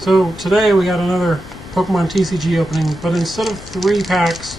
So today we got another Pokemon TCG opening, but instead of three packs,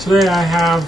today I have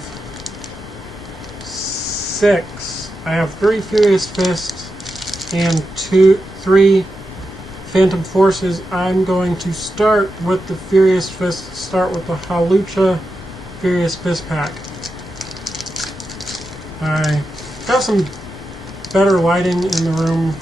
six. I have three Furious Fists and two, three Phantom Forces. I'm going to start with the Furious Fist, start with the Hawlucha Furious Fist pack. I got some better lighting in the room,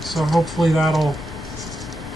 so hopefully that'll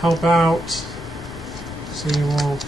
help out. See, we'll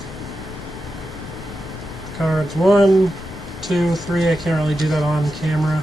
cards one, two, three. I can't really do that on camera.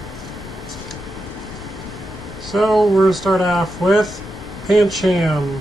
So we're gonna start off with Pancham,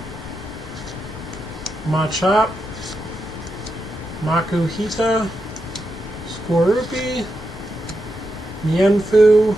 Machop, Makuhita, Skorupi, Mienfoo,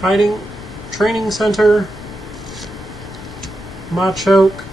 Fighting Training Center, Machoke,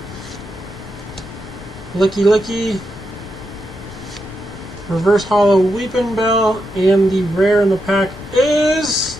Lickilicky, Reverse Holo Weeping Bell, and the rare in the pack is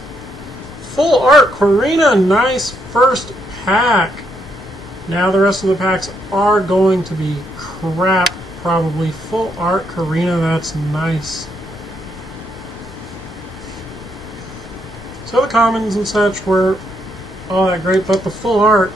Full Art Korrina. Nice first pack. Now the rest of the packs are going to be crap, probably. Full Art Korrina, that's nice. So the commons and such were all that great, but the full art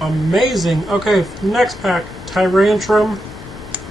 amazing. Okay, next pack, Tyrantrum.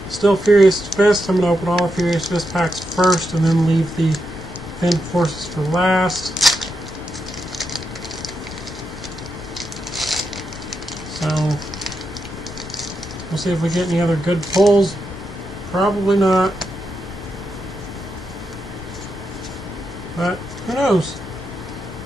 Still Furious Fist. I'm going to open all the Furious Fist packs first and then leave the Thin Forces for last. So, we'll see if we get any other good pulls. Probably not. But, who knows?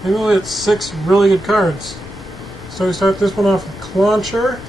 Maybe we'll get six really good cards. So we start this one off with Clauncher,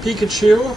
Pikachu,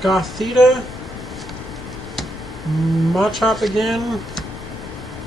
Gothita, Machop again,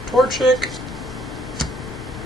Torchic,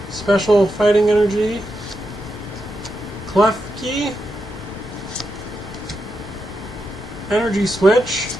Special Fighting Energy, Klefki, Energy Switch,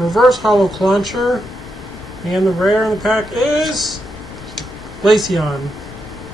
Reverse Holo Clauncher, and the rare in the pack is Glaceon.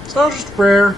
So just rare.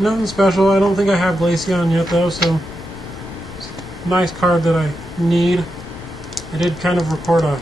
Nothing special. I don't think I have Glaceon yet though, so nice card that I need. I did kind of record a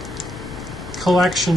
collection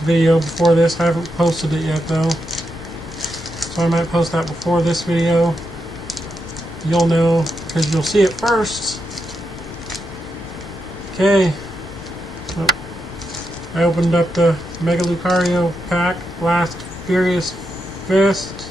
video before this. I haven't posted it yet though. So I might post that before this video. You'll know because you'll see it first. Okay. Oh. I opened up the Mega Lucario pack, last Furious Fist.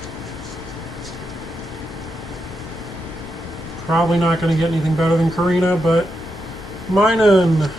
Probably not going to get anything better than Korrina, but Minun.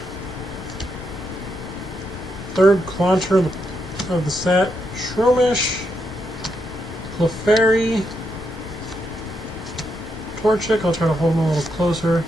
Third Clauncher of the set. Shroomish. Clefairy. Torchic, I'll try to hold him a little closer.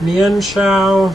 Mienshao.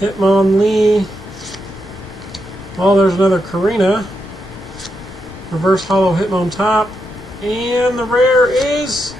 Hitmonlee. Oh, there's another Korrina. Reverse Holo Hitmontop. And the rare is...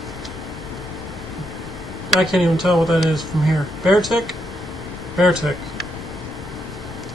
I can't even tell what that is from here. Beartic? Beartic.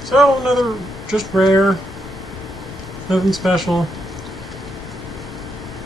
So, another just rare. Nothing special.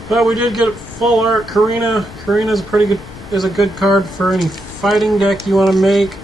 But we did get full art Korrina. is a pretty good is a good card for any fighting deck you want to make.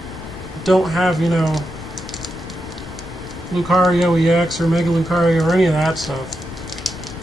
Don't have, you know, Lucario EX or Mega Lucario or any of that stuff.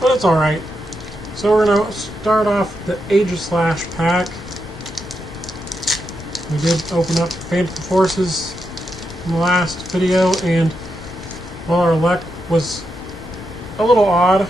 But it's alright. So we're going to start off the Aegislash pack. We did open up Phantom Forces in the last video, and well, our luck was a little odd.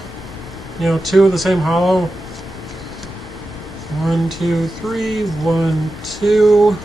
You know, two of the same holo. One, two, three, one, two.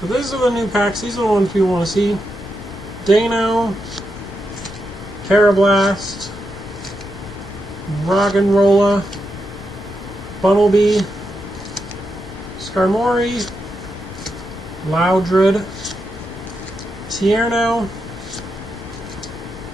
But these are the new packs. These are the ones we want to see. Dano, Karrablast, Roggenrola, Bunnelby, Skarmory, Loudred, Tierno,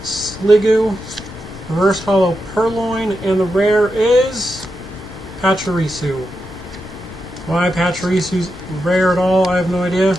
Sliggoo, Reverse Holo Purrloin, and the rare is Pachirisu. Why Pachirisu's rare at all, I have no idea.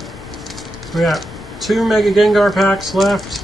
We got two Mega Gengar packs left.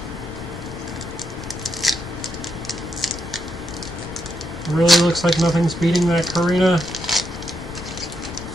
Really looks like nothing's beating that Korrina.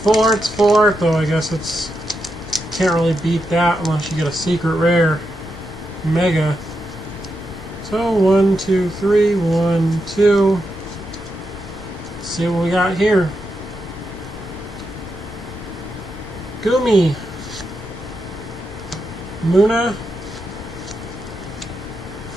Four, it's four, though. I guess it's can't really beat that unless you get a secret rare mega. So one, two, three, one, two. Let's see what we got here. Goomy, Munna.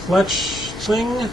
Fletchling,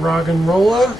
Roggenrola,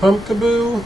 Pumpkaboo,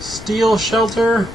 Steel Shelter,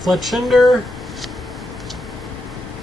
Fletchinder,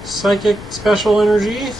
Psychic Special Energy,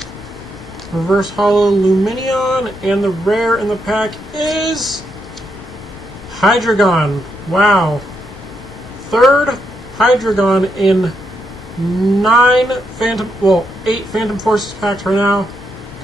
Reverse Holo Lumineon, and the rare in the pack is Hydreigon. Wow. Third Hydreigon in nine Phantom, well, eight Phantom Forces packs right now.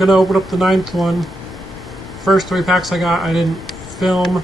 Gonna open up the ninth one. First three packs I got, I didn't film.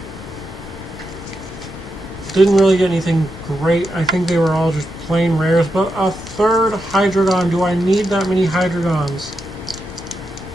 Didn't really get anything great. I think they were all just plain rares, but a third Hydreigon. Do I need that many Hydreigons?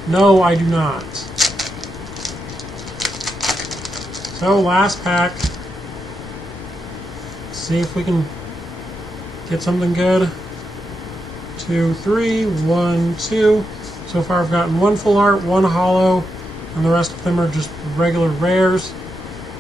No, I do not. So, last pack. see if we can get something good. Two, three, one, two. So far I've gotten one full art, one holo, and the rest of them are just regular rares.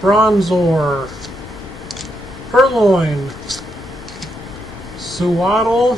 Bronzor. Purrloin. Sewaddle.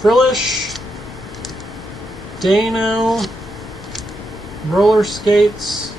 Frillish. Dano. Roller Skates.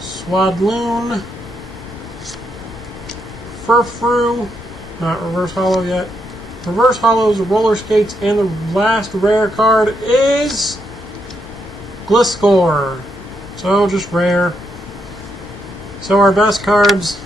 Swadloon. Furfrou. Not reverse holo yet. Reverse holos, roller skates, and the last rare card is Gliscor. So just rare. So our best cards,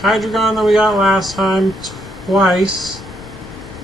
Hydreigon that we got last time twice,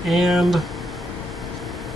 and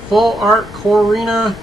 full art Korrina.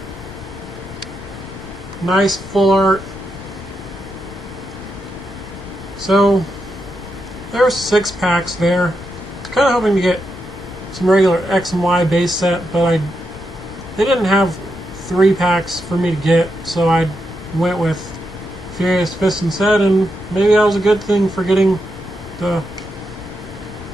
Nice full art. So there's six packs there. Kind of hoping to get some regular X and Y base set, but I they didn't have three packs for me to get, so I went with Furious Fist instead, and maybe that was a good thing for getting the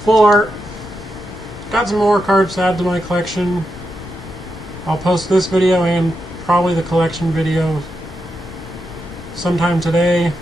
full art. Got some more cards to add to my collection. I'll post this video and probably the collection video sometime today.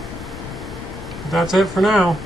That's it for now.